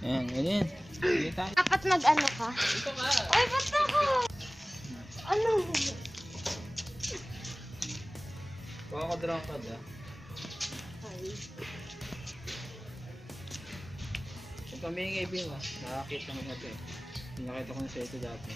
Ayan, ganyan. Sige tayo. Dapat nag-ano ka? Ito ka. Ay, ba't ako? Ano? Baka ko draw ka da. Ay. Kung kami yung kaibigan mo, nakakita mo na ito eh. Pinakita ko na sa ito dati.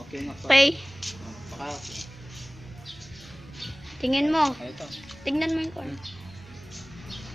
Okay na pa. Oh, Baka, Tingin mo. ito. Tingnan mo yung card.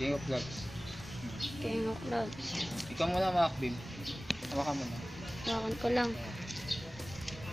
King of Vlogs. King of Clubs. Ikaw muna mga Bim. Hawakan mo na. Hawakan ko lang.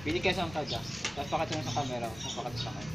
Pili ka sa kada. Tapos pakita mo sa camera. Tapos pakita sa akin.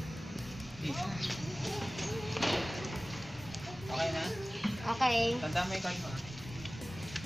Okay na? Okay. Tanda mo yung card mo.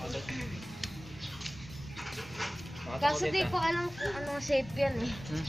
Order Kaso di ko alam kung anong shape yan eh. Hmm.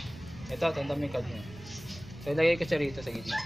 Ito, tanda mo yung card mo. So, ilagay ko siya rito sa gitna.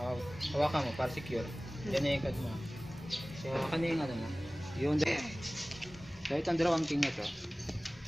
Uh, hawakan mo para secure. Na card mo. So, ano yung ano mo? Yung So, itong dalawang king ito.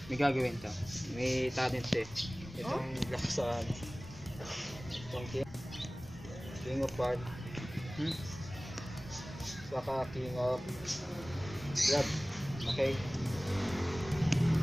May gagawin to. May talent eh. Itong black sa ano. Itong king. King of card. Hmm? Saka king of club. Okay?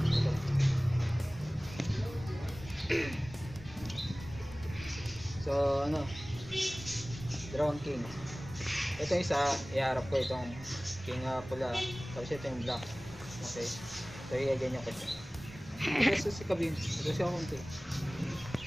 Ito. So, ano, dalawang king ito yung isa iharap ko itong kinga ah, pula. Tapos ito yung black. Okay. So i-ganyan ko ito gusto si kabin gusto ako kunti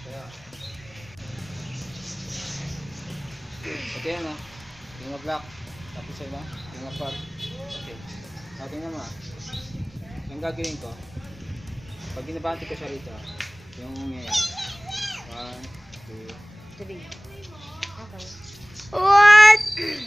kaya. Okay ano? Kinga black. Tapos ito kinga pot okay. Natin naman ah. ang gagawin ko pag ginabati ko siya rito yung nangyayari 1 2 3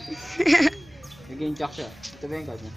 Naging jack siya. Ito ba yung card niya?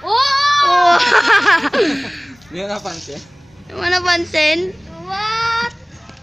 Oh! Hindi mo napansin? Hindi mo napansin? What?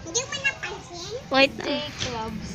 Hindi mo napansin? Wait. Day clubs.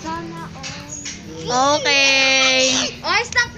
Sana all. Okay. Oy, stop na!